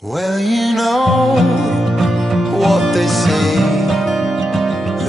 Well, you know what they say.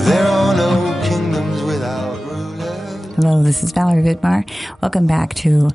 There are no kingdoms without rulers. Hello, this is Valerie Vidmar. Welcome back to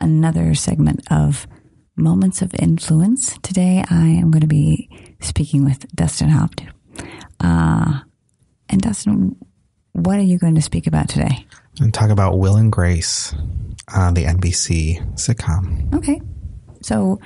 another segment of Moments of Influence. Today I am going to be speaking with Dustin Haupt. Uh, and Dustin, what are you going to speak about today? and talk about Will and Grace, uh, the NBC sitcom. Okay. So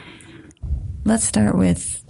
let's start with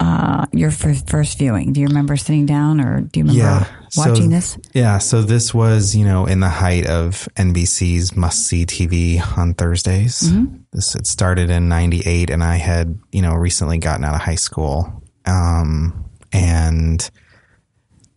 uh, your first, first viewing. Do you remember sitting down or do you remember watching so, this? Yeah, so this was, you know, in the height of NBC's must see TV on Thursdays. Mm-hmm. This it started in 98 and I had, you know, recently gotten out of high school. Um, and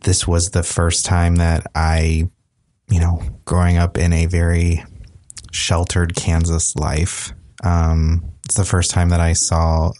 this was the first time that I, you know, growing up in a very sheltered Kansas life. Um, it's the first time that I saw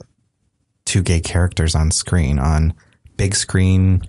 two gay characters on screen on big screen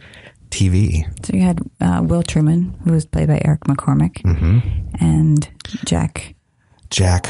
TV. So you had uh, Will Truman, who was played by Eric McCormack, Mm-hmm. and Jack, Jack,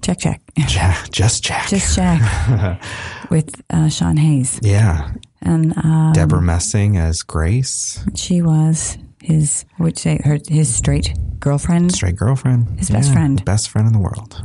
Jack, Jack, Jack, just Jack. just Jack, with uh, Sean Hayes, yeah. and um, Deborah Messing as Grace, she was his, would say her his straight girlfriend. straight girlfriend. His best friend. Best friend in the world.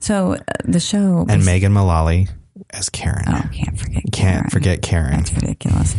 So uh, the show, And was- Megan Mullally as Karen. oh, can't forget, Can't Karen. forget Karen. That's ridiculous.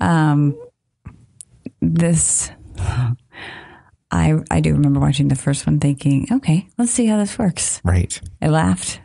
Um, this, I I do remember watching the first one, thinking, okay, let's see how this works. Right. I laughed.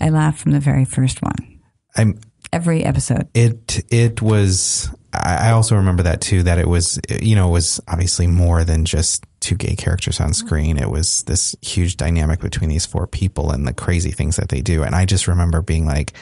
I laughed from the very first one. I'm Every episode. it it was I I also remember that too that it was you know it was obviously more than just two gay characters on screen. It was this huge dynamic between these four people and the crazy things that they do. And I just remember being like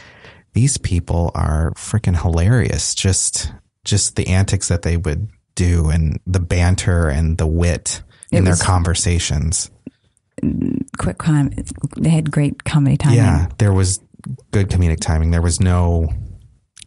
these people are freaking hilarious. Just just the antics that they would do and the banter and the wit in their conversations. Quick com. They had great comedy timing. yeah there was good comedic timing. There was no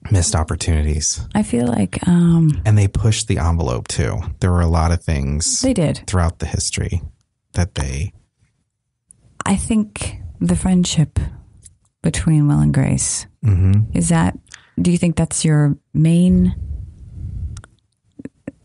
missed opportunities I feel like um, and they pushed the envelope too. There were a lot of things they did. throughout the history that they I think the friendship between Will and Grace mm-hmm. is that. Do you think that's your main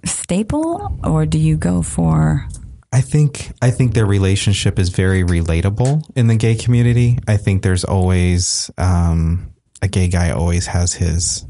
staple, or do you go for? I think I think their relationship is very relatable in the gay community. I think there's always um, gay guy always has his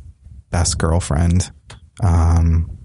best girlfriend um,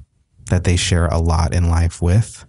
that they share a lot in life with.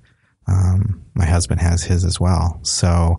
Um, my husband has his as well, so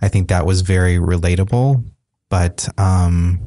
I think that was very relatable. But um,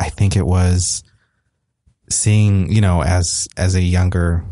I think it was seeing you know as as a younger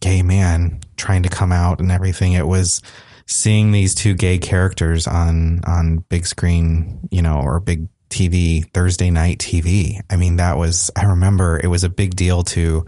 gay man trying to come out and everything. It was seeing these two gay characters on on big screen, you know, or big TV Thursday night TV. I mean, that was I remember it was a big deal to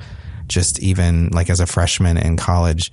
just even like as a freshman in college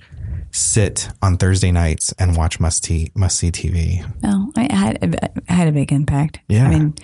sit on Thursday nights and watch must see must see TV. No, I had it had a big impact. Yeah. I mean,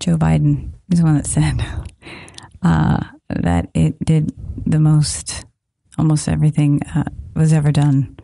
Joe Biden is the one that said uh, that it did the most, almost everything uh, was ever done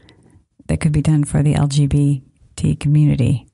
that could be done for the LGBT community.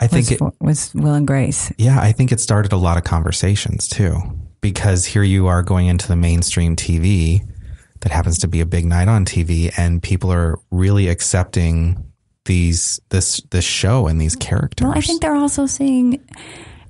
I think Was, it, was Will and Grace. Yeah, I think it started a lot of conversations too, because here you are going into the mainstream TV that happens to be a big night on TV, and people are really accepting these this this show and these characters. Well, I think they're also seeing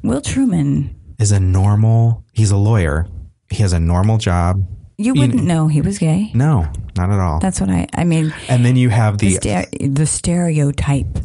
Will Truman. is a normal. He's a lawyer. He has a normal job. You wouldn't know he was gay. No, not at all. That's what I. I mean, and then you have the the ster- the stereotype.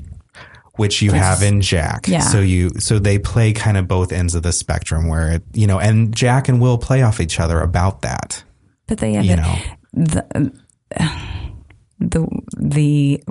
Which you have in Jack. Yeah. So you so they play kind of both ends of the spectrum where it you know, and Jack and Will play off each other about that. But they have You the, know. the the the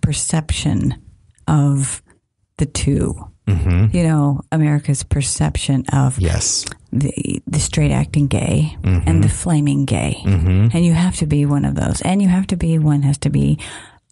perception of the 2 Mm-hmm. You know, America's perception of Yes. the the straight acting gay Mm-hmm. and the flaming gay, and you have to be one of those, and you have to be one has to be.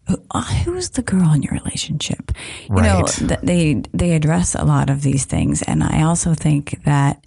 Uh, who's the girl in your relationship? You know, Right. they they address a lot of these things, and I also think that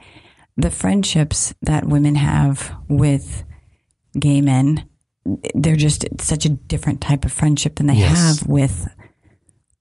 the friendships that women have with gay men, they're just such a different type of friendship than they Yes. have with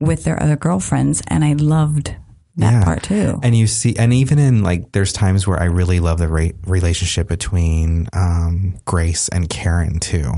with their other girlfriends. And I loved that Yeah. part too. And you see, and even in like, there's times where I really love the ra- relationship between um, Grace and Karen too.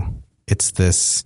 It's this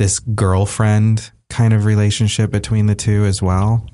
this girlfriend kind of relationship between the two as well,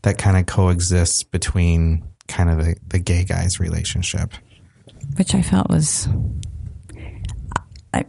that kind of coexists between kind of the, the gay guy's relationship. which I felt was. I,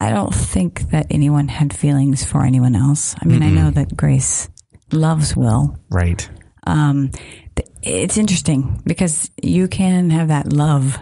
I don't think that anyone had feelings for anyone else. I mean, I know that Grace loves Will. Right. Um, it's interesting because you can have that love,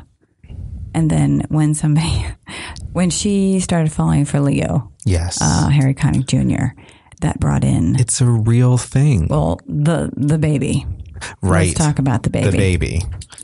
and then when somebody, when she started falling for Leo, Yes. uh, Harry Connick Jr., that brought in it's a real thing. well the the baby. right. Let's talk about the baby. the baby.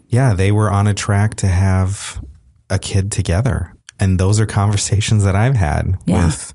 Yeah, they were on a track to have a kid together. And those are conversations that I've had Yeah. with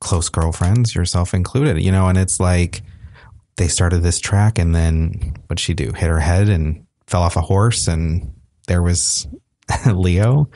close girlfriends, yourself included, you know, and it's like they started this track and then what'd she do? Hit her head and fell off a horse and there was Leo,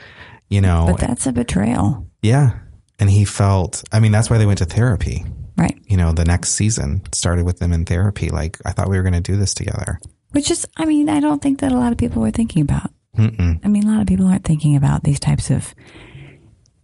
you know. But that's a betrayal, yeah. And he felt I mean, that's why they went to therapy. right? You know, the next season started with them in therapy. Like, I thought we were gonna do this together. Which is, I mean, I don't think that a lot of people were thinking about. Mm-mm. I mean, a lot of people aren't thinking about these types of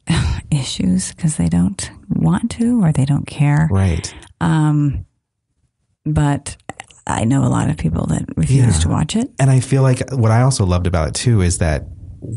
issues because they don't want to or they don't care. Right. Um, but I know a lot of people that refuse Yeah. to watch it. And I feel like what I also loved about it too is that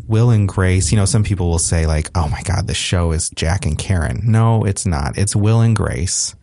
Will and Grace, you know, some people will say like, "Oh my god, the show is Jack and Karen." No, it's not. It's Will and Grace.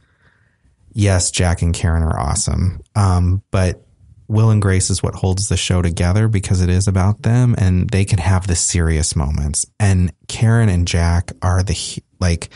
Yes, Jack and Karen are awesome. Um, but Will and Grace is what holds the show together because it is about them and they can have the serious moments. And Karen and Jack are the like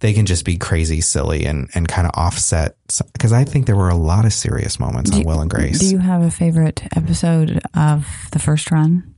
they can just be crazy silly and and kind of offset because I think there were a lot of serious moments on Will and Grace. Do you have a favorite episode of the first run?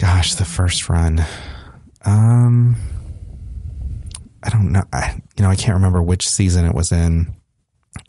Gosh, the first run. Um, I don't know. I, you know, I can't remember which season it was in.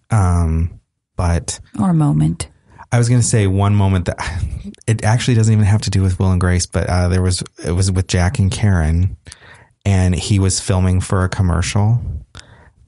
Um, but Or moment? I was going to say one moment that it actually doesn't even have to do with Will and Grace, but uh, there was it was with Jack and Karen, and he was filming for a commercial.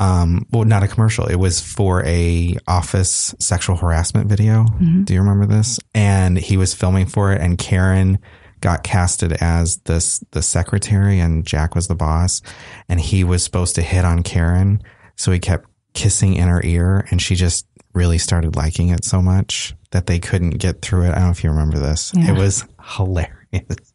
Um, well, not a commercial. It was for a office sexual harassment video. Do you remember this? And he was filming for it, and Karen got casted as this the secretary, and Jack was the boss, and he was supposed to hit on Karen, so he kept kissing in her ear, and she just really started liking it so much that they couldn't get through it. I don't know if you remember this. Yeah. It was hilarious.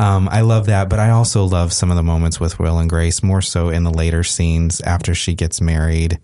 Um, I love that, but I also love some of the moments with Will and Grace more so in the later scenes after she gets married.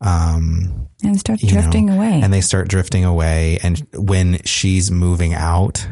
Um, And starts you know, drifting away. and they start drifting away. And when she's moving out,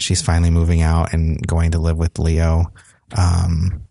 she's finally moving out and going to live with Leo. Um,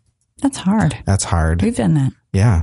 That's hard. that's hard. We've done that. Yeah,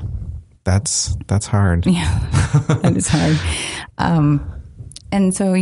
that's that's hard. Yeah, that is hard. Um, and so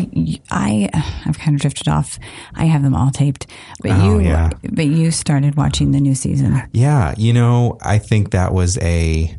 I, I've kind of drifted off. I have them all taped, but Oh, you, yeah. but you started watching the new season. Yeah, you know, I think that was a.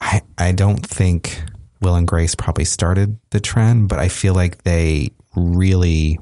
I I don't think Will and Grace probably started the trend, but I feel like they really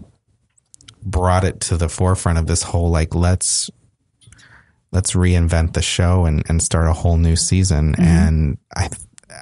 brought it to the forefront of this whole like let's let's reinvent the show and, and start a whole new season and I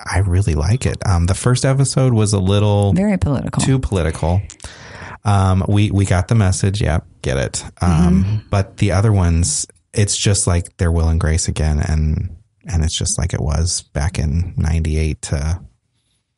I really like it. Um the first episode was a little Very political. too political. Um, we we got the message. Yep, get it. Um, but the other ones, it's just like they're Will and Grace again, and and it's just like it was back in '98. To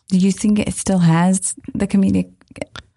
Do you think it still has the comedic?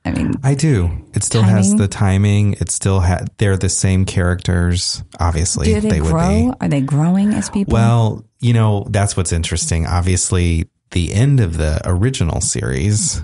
I mean, I do. It still has the timing. It still had. They're the same characters. Obviously, do they, would grow? Are they growing as people? Well, you know, that's what's interesting. Obviously, the end of the original series,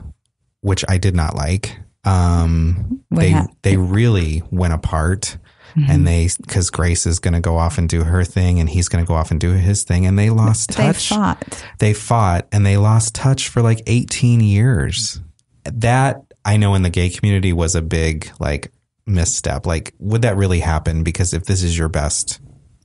which I did not like, um, What they they really went apart. Mm-hmm. And they, because Grace is going to go off and do her thing, and he's going to go off and do his thing, and they lost touch. they fought. They fought, and they lost touch for like eighteen years. That I know in the gay community was a big like misstep. Like, would that really happen? Because if this is your best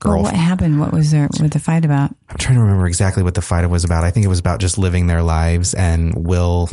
Well, girl what happened? What was there? What the fight about? I'm trying to remember exactly what the fight was about. I think it was about just living their lives and Will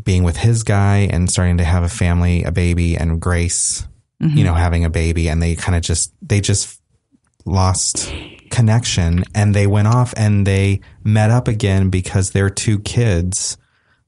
being with his guy and starting to have a family, a baby, and Grace, you know, having a baby. And they kind of just, they just lost connection and they went off and they met up again because their two kids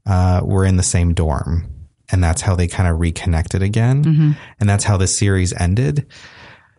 uh, were in the same dorm. And that's how they kind of reconnected again, mm-hmm. and that's how the series ended.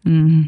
Mm-hmm.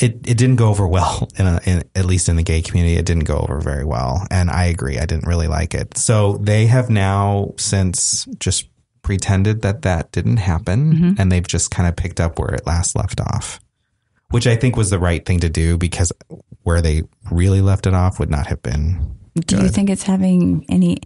It it didn't go over well, in, a, in at least in the gay community. It didn't go over very well, and I agree. I didn't really like it. So they have now since just pretended that that didn't happen, mm-hmm. and they've just kind of picked up where it last left off, which I think was the right thing to do because where they really left it off would not have been Do you think it's having any?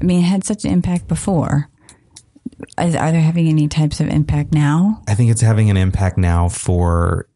I mean, it had such an impact before. Is, are they having any types of impact now? I think it's having an impact now for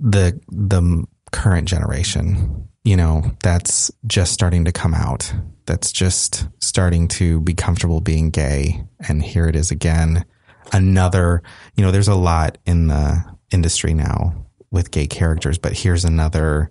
the the current generation. You know, that's just starting to come out. That's just starting to be comfortable being gay, and here it is again. Another, you know, there's a lot in the industry now with gay characters, but here's another.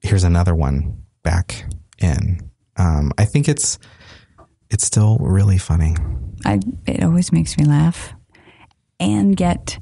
Here's another one back in. Um, I think it's it's still really funny. I it always makes me laugh, and yet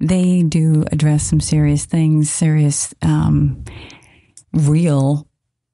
they do address some serious things, serious, um, real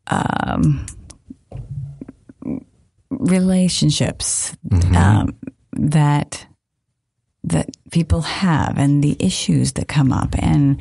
um, relationships um, that that people have, and the issues that come up, and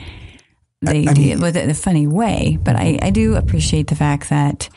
they I do mean- it with it in a funny way. But I, I do appreciate the fact that.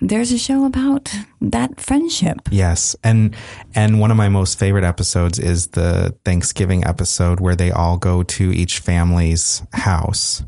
There's a show about that friendship. Yes, and and one of my most favorite episodes is the Thanksgiving episode where they all go to each family's house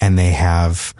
and they have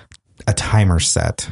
a timer set.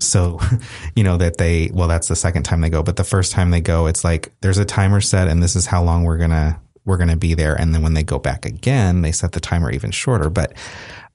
So, you know that they well that's the second time they go, but the first time they go it's like there's a timer set and this is how long we're going to we're going to be there and then when they go back again, they set the timer even shorter, but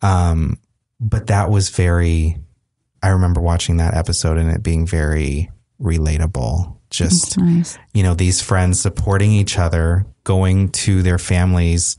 um but that was very I remember watching that episode and it being very relatable. Just Nice. you know, these friends supporting each other, going to their families,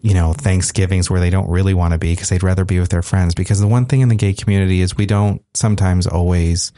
you know, Thanksgivings where they don't really want to be because they'd rather be with their friends. Because the one thing in the gay community is we don't sometimes always,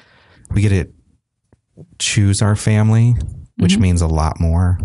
we get to choose our family, which means a lot more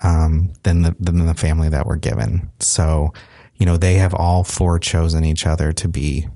um, than, the, than the family that we're given. So, you know, they have all four chosen each other to be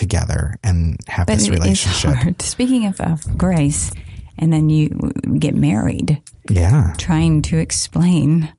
together and have But this relationship. Speaking of, of grace, and then you get married, Yeah. trying to explain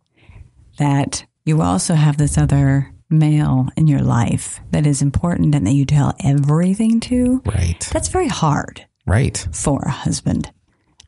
that you also have this other male in your life that is important and that you tell everything to. Right. That's very hard Right. for a husband.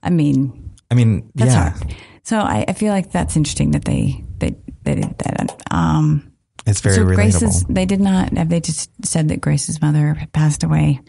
I mean, I mean, that's yeah. hard. So I, I feel like that's interesting that they they, they did that. Um, It's very so relatable. Grace's, they did not have they just said that Grace's mother passed away.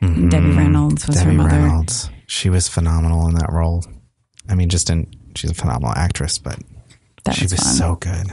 Debbie Reynolds was Mm-hmm. Debbie her mother. Reynolds. She was phenomenal in that role. I mean, just in she's a phenomenal actress, but That she was so good.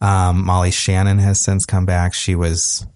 Um, Molly Shannon has since come back. She was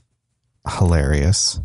hilarious.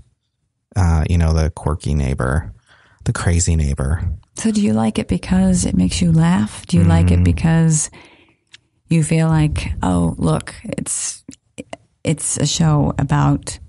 Uh, you know, the quirky neighbor, the crazy neighbor. So do you like it because it makes you laugh? Do you like Mm-hmm. it because you feel like, oh, look, it's it's a show about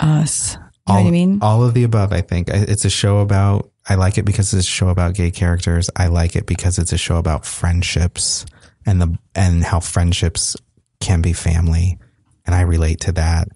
us. You know all, what I mean? all of the above, I think. It's a show about, I like it because it's a show about gay characters. I like it because it's a show about friendships and the, and how friendships can be family. And I relate to that.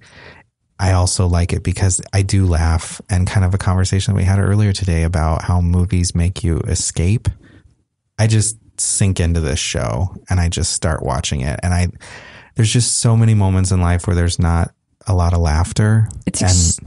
I also like it because I do laugh and kind of a conversation that we had earlier today about how movies make you escape. I just sink into this show and I just start watching it. And I, there's just so many moments in life where there's not a lot of laughter. It's and ex-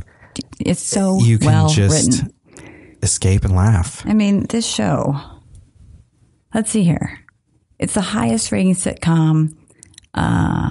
it's so you can well just written. escape and laugh. I mean, this show. Let's see here. It's the highest rating sitcom uh,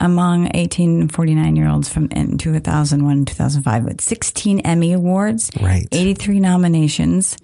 among 18 and 49 year olds from in 2001 and 2005 with 16 Emmy Awards, Right. 83 nominations.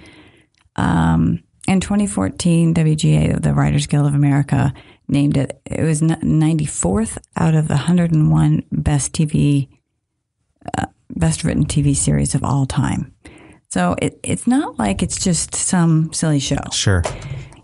Um, in 2014, WGA, the Writers Guild of America, named it. It was 94th out of the 101 best TV, uh, best written TV series of all time. So it, it's not like it's just some silly show. Sure.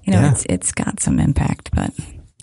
You know, Yeah. it's it's got some impact, but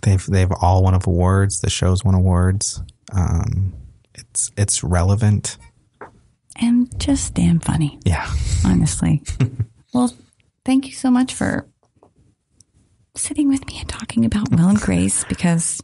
They've they've all won of awards. The show's won awards. Um, it's it's relevant. and just damn funny, Yeah. honestly. well, thank you so much for sitting with me and talking about Will and Grace because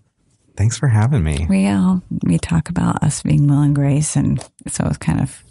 Thanks for having me. we all we talk about us being Will and Grace, and so it's kind of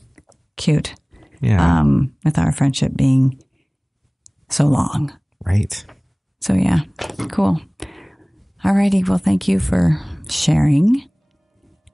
cute Yeah. um, with our friendship being so long. Right. So yeah, cool. Alrighty, well, thank you for sharing,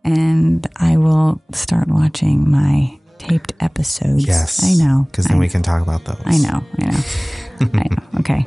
and I will start watching my taped episodes. Yes. I know. Because then I we can talk about those. I know, I know, I know. Okay.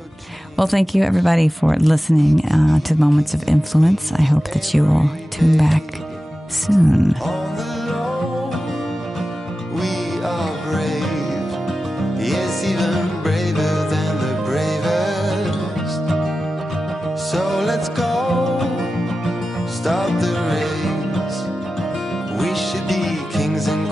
Well, thank you everybody for listening uh, to Moments of Influence. I hope that you will tune back soon.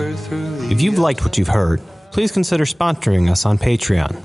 If you've liked what you've heard, please consider sponsoring us on Patreon.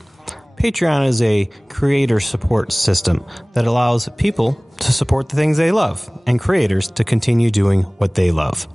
Patreon is a creator support system that allows people to support the things they love and creators to continue doing what they love.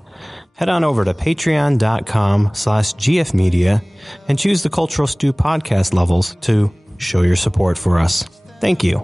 Head on over to patreon.com slash gfmedia and choose the Cultural Stew podcast levels to show your support for us. Thank you.